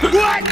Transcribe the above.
what?